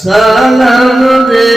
সালাম দে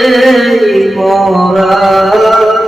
মোরা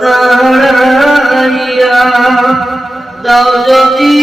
দাঁড়াইয়া। দাও যদি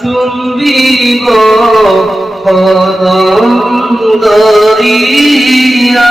চুম্বিব কদম দরিয়া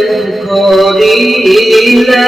করিলে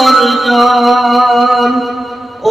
অর্জন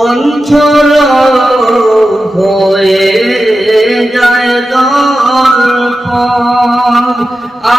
অঞ্চল হয়ে যায় দর্পণ।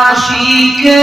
আশিকে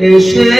এসে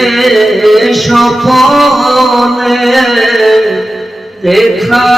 সপনে দেখা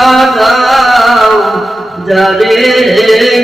যারে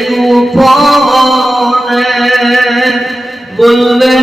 গোপনে। বলবে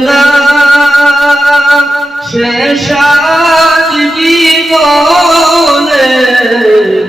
শেষ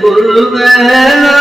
বলবে না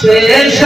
শেষ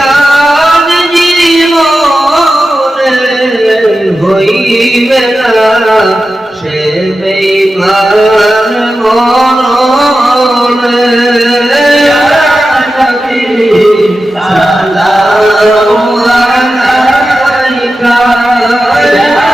হইবে না সে বেইমান মরণে সালাম আলাইকা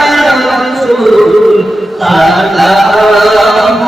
ইয়া রাসূল সালাম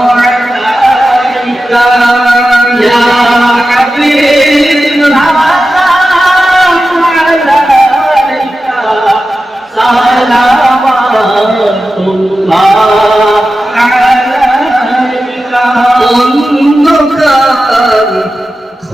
আলাইকা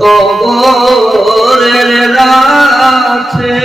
খবরের রাতে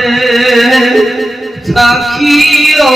থাকিও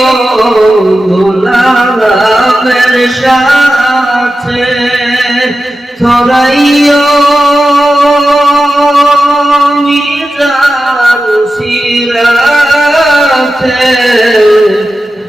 গোলামের সাথে থরাইও মিজান সিরাতে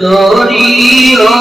দরিও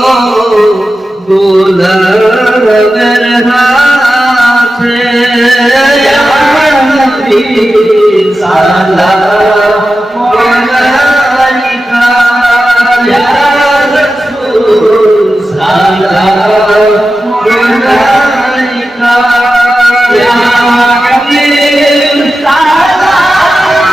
গোলা